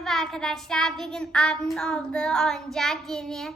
Merhaba arkadaşlar. Bugün abimin olduğu oyuncak yeni.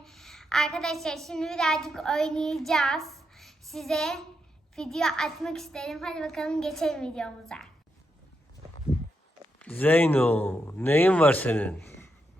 Arkadaşlar şimdi birazcık oynayacağız. Size video atmak isterim. Hadi bakalım geçelim videomuza. Zeyno, neyin var senin?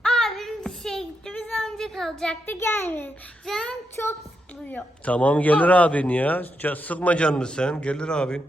Abim bir şey gitti. Biz oyuncak alacaktı gelmedi. Canım çok sıkılıyor. Tamam gelir abin ya. Ca- Sıkma canını sen. Gelir abin.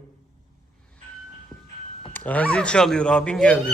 Aha zil çalıyor. Abin geldi.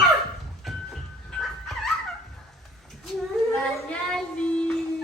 Ben geldim.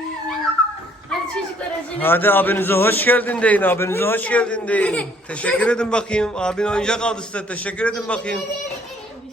Hadi çocuklar acele Hadi edin. abinize hoş geldin deyin. Abinize hoş geldin deyin. Teşekkür edin bakayım. Abin oyuncak aldı size. Teşekkür edin bakayım.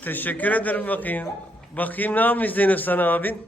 Teşekkür ederim bakayım. Bakayım ne yapmış Zeynep sana abin?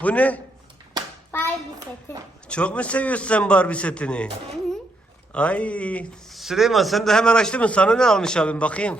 Bu ne? Barbie seti. Çok mu seviyorsun sen Barbie setini? Ay Süleyman sen de hemen açtın mı? Sana ne almış abim bakayım.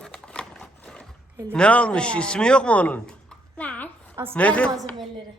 Ne almış? İsmi yok mu onun? Ver. Asker Nedir? malzemeleri.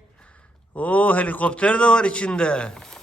Oo helikopter de var içinde.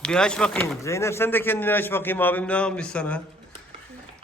Bir aç bakayım. Zeynep sen de kendini aç bakayım abim ne almış sana.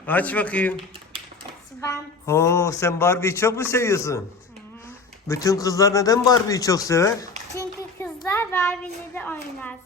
Aç bakayım. Ben Oo sen Barbie'yi çok mu seviyorsun? Bütün kızlar neden Barbie'yi çok sever? çünkü kızlar Barbie'leri oynaz.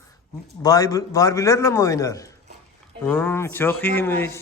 Barbie, Barbie'lerle mi oynar? Hmm, çok iyiymiş.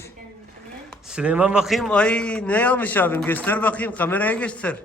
Süleyman bakayım. Ay ne almış abim? Göster bakayım. Kameraya göster.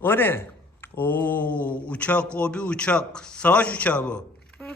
O ne? Oo uçak o bir uçak. Savaş uçağı bu. Hı hı.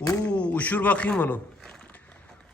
Oo uçur bakayım onu.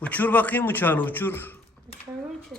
Uçur bakayım uçağını uçur. Şöyle uçur.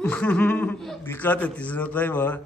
Dikkat et yüzüne kayma.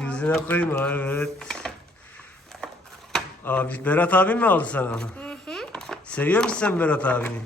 Yüzüne koyma evet. Abi Berat abi mi aldı sana onu? Seviyor musun sen Berat abini?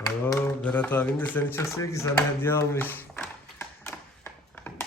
Oo, Berat abin de seni çok seviyor ki sana hediye almış.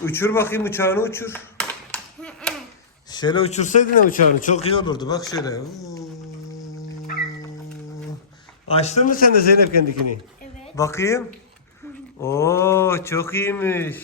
Uçur bakayım uçağını uçur. Şöyle uçursaydın uçağını çok iyi olurdu. Bak şöyle. Açtın mı sen de Zeynep kendikini? Evet. Bakayım. Oo çok iyiymiş.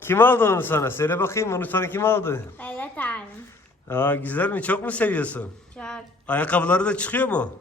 Kim aldı onu sana? Söyle bakayım onu sana kim aldı? Evet abim. Aa güzel mi? Çok mu seviyorsun? Çok Ayakkabıları da çıkıyor mu?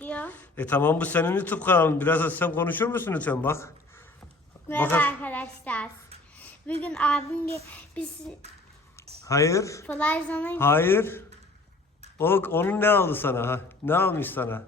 diyor. E tamam bu senin YouTube kanalın. Biraz da sen konuşur musun lütfen bak. Merhaba Bakalım. arkadaşlar. Bugün abimle biz Hayır. Playzone'a Hayır. O onun ne aldı sana ha? Ne almış sana?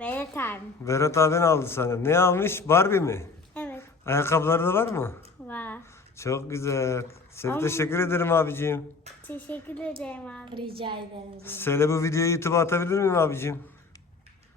Berat abim. Berat abin aldı sana. Ne almış? Barbie mi? Evet Ayakkabıları da var mı? var. Çok güzel. Seni Ama- teşekkür ederim abiciğim. Teşekkür ederim abi. Rica ederim. Söyle bu videoyu YouTube'a atabilir miyim abicim?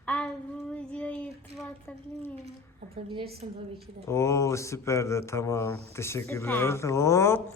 Abi bu atabilir miyim? Atabilirsin tabii ki de. Oo süper de tamam. Teşekkürler. Hop.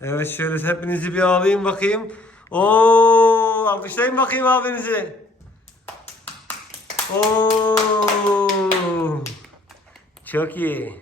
Evet şöyle hepinizi bir alayım bakayım. Oo alkışlayın bakayım abinizi. Oo. Çok iyi.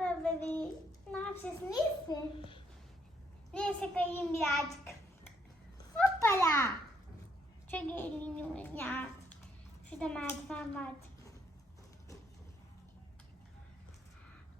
Bebeğim ne yapacaksın iyisin? Neyse kayayım birazcık. Hoppala. Çok eğleniyorum ya. Şurada merdiven vardı.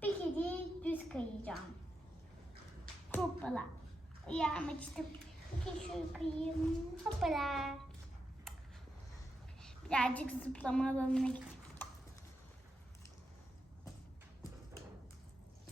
Bir kere düz kayacağım. Hoppala. Ayağım açtım. Bir kere şöyle kayayım. Hoppala. Birazcık zıplama alanına gideyim.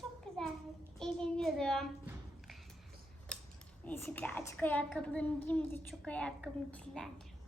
Çok güzel. Eğleniyorum. Neyse birazcık ayakkabılarımı giyeyim de çok ayakkabım kirlendi.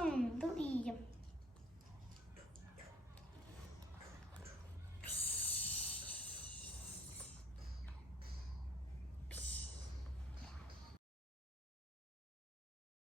Son, the